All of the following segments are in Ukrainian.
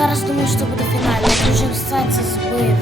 Зараз думаю, що буде фінально. Я вже все це збив.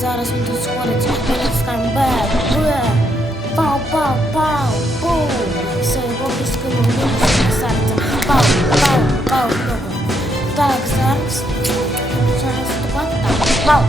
Зараз він тут сходиться. Ми натискаємо Б, Б. Пау, пау, пау, пау. Все, його прискнуло. Мінус серце. Пау, пау, пау. Так, зараз. Зараз так. Пау,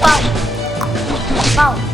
пау, пау.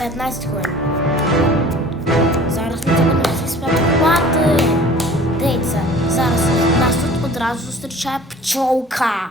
15 хвилин. Зараз ми будемо всі. Дивіться, зараз нас тут одразу зустрічає пчолка.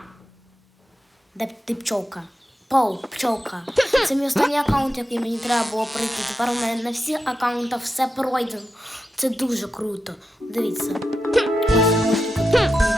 Де ти пчолка? Пол, пчолка. Це мій останній аккаунт, який мені треба було пройти. Тепер у мене на всіх аккаунтах все пройдено. Це дуже круто. Дивіться. Бом-бом-бом.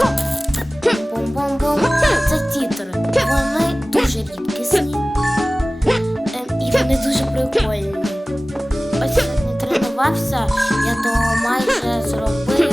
Сьогодні тренувався, я то майже зробив.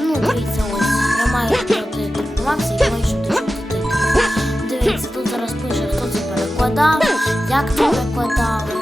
Ну, дивіться, ось. Я майже туди тренувався і майже туди. Дивіться, тут зараз пише, хто це перекладав, як це перекладали.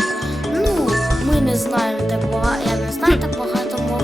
Ну, ми не знаємо так багато. Я не знаю так багато мов.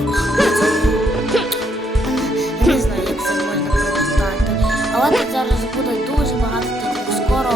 Не знаю, як це можна прочитати. Але тут зараз буде дуже багато таких. Скоро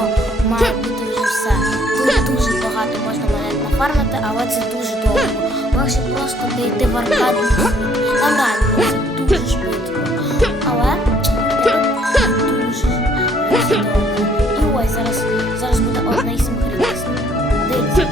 має бути вже все. Тут дуже багато можна монет нафармити, але це дуже довго. Легше просто прийти в аркадний світ. Там це дуже швидко. Але дуже. І ось зараз, зараз буде одна із рідкісних. Дивіться.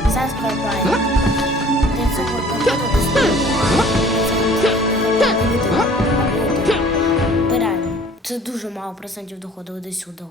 Для цього доходу це дуже мало процентів доходу до сюди.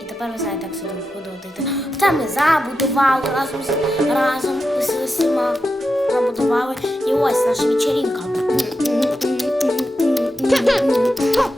І тепер ви знаєте, як сюди доходити. Це ми забудували разом з разом з усіма забудували. І ось наша вечеринка.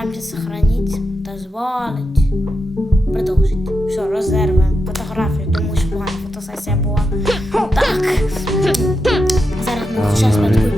Намагаємося сохранити та звалить. Продовжить. Все, розерваємо фотографію, тому що погана фотосесія була. Так. Зараз ми зараз спочатку.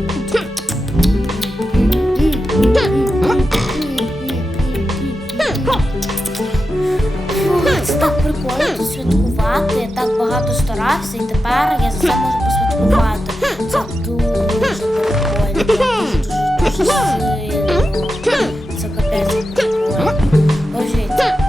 Це так прикольно тут святкувати. Я так багато старався, і тепер я за це можу посвяткувати. Це дуже прикольно. Дуже дуже дуже. 我是。